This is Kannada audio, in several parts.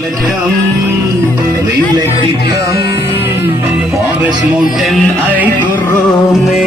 லட்சம் லட்சம் ஃபாரஸ்ட் மவுண்டன் ஐ குரோமே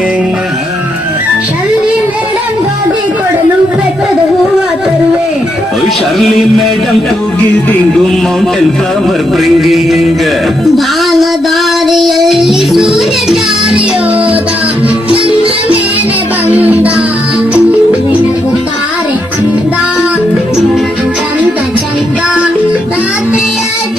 ஷர்லி மேடம் தூகி திங்கும் மவுண்டன் ஃபிளவர் பிரிங்கிங்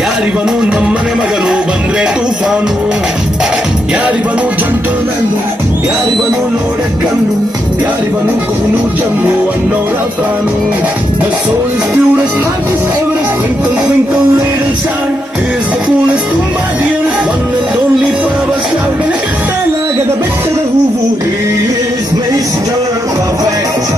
ಯಾರಿವನು ನಮ್ಮನೆ ಮಗನು ಬಂದ್ರೆ ತೂಫಾನು ಯಾರಿವನು ಜಂಟು ನನ್ನ ಯಾರಿವನು ನೋಡೆ ಕಣ್ಣು ಯಾರಿವನು ಕೂನು ಜಮ್ಮು ಅನ್ನೋರ ತಾನು The soul is pure as happy as ever.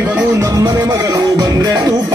ಇವನು ನಮ್ಮನೆ ಮಗಳು ಬಂದೆ ತೂಪ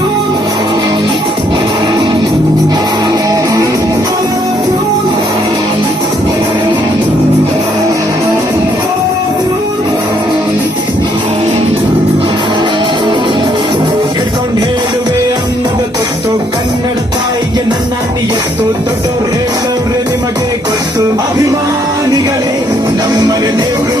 ದೊಡ್ಡವ್ರೆ ದೊಡ್ಡವ್ರೆ ನಿಮಗೆ ಗೊತ್ತು. ಅಭಿಮಾನಿಗಳೇ ನಮ್ಮನೆ ದೇವರು.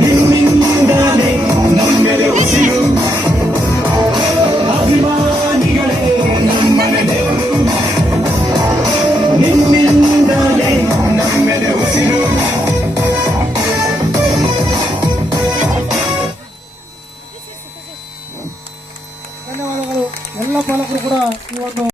ನಿಮ್ಮಿಂದಾನೆ ನಮ್ಮೆಲೆ ಉಸಿರು. ಅಭಿಮಾನಿಗಳೇ ನಮ್ಮನೆ ದೇವರು. ನಿಮ್ಮಿಂದಾನೆ ನಮ್ಮೆಲೆ ಉಸಿರು. ಧನ್ಯವಾದಗಳು. ಎಲ್ಲ ಪಾಲಕರು ಕೂಡ ಈ ಒಂದು